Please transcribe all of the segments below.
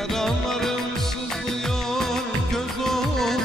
Yaralarım sızlıyor göz oldu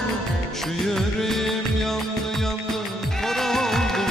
Şu yüreğim yandı yandı kor oldu.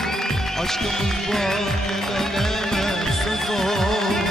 Aşkımız var el aleme söz oldu.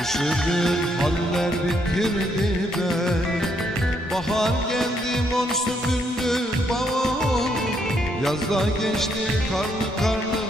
Düşürdüğün haller bitirdi beni Bahar geldi mor sümbüllü bağ oldu Yazda geçti karlı karlı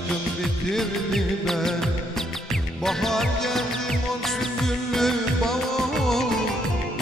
aşkım bitirdi beni Bahar geldi mor sümbüllü bavul.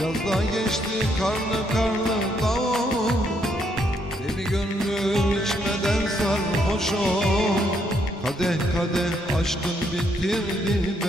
Yazda geçti karlı karlı davul. Yeni gönlüm içmeden sarhoş ol. Kadeh kadeh aşkın bitirdi beni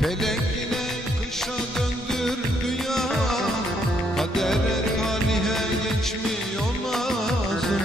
Felek kışa döndürdü ya Kadere talihe geçmiyor lazım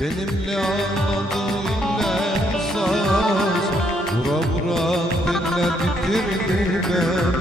Benimle ağladı iller saz. Vura vura teller bitirdi ben.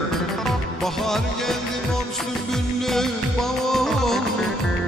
Bahar geldi mor sümbüllü bavul.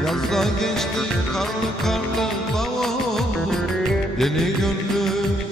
Yazda geçti karlı karlı davul Yeni gönlüm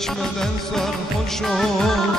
içmeden sarhoş ol.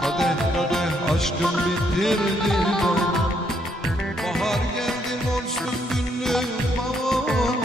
Kadeh kadeh aşkım bitirdi. Ben Bahar geldi mor sümbüllü bavul.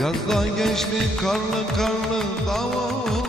Yazda geçti karlı karlı davul.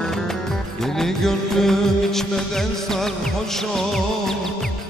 Yeni gönlüm içmeden sarhoş ol.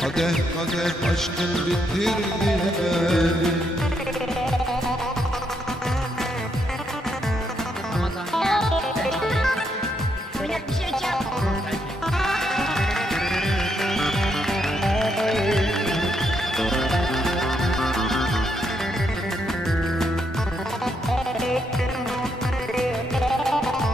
Kadeh kadeh aşkım bitirdi. beni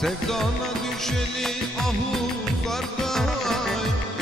Sevdana düşeli ahuzlardayım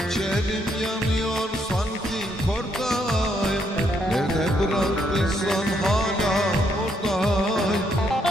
İçerim yanıyor sanki kordayım. Nerede bıraktıysan hala oradayım?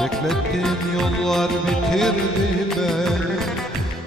Beklettiğin yollar bitirdi beni.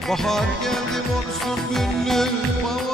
Bahar geldi mor sümbüllü bavul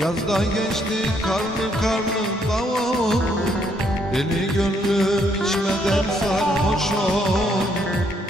Yazda geçti karlı karlı davul Deli gönlüm içmeden sarhoş ol.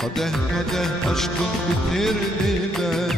Kadeh kadeh aşkın bitirdi ben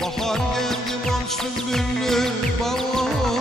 Bahar geldi mor sümbüllü bavul.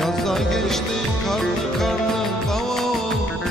Yazda geçti karlı karlı davul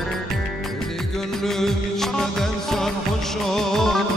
Deli gönlüm içmeden sarhoş ol.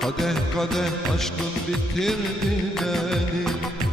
Kadeh kadeh aşkın bitirdi beni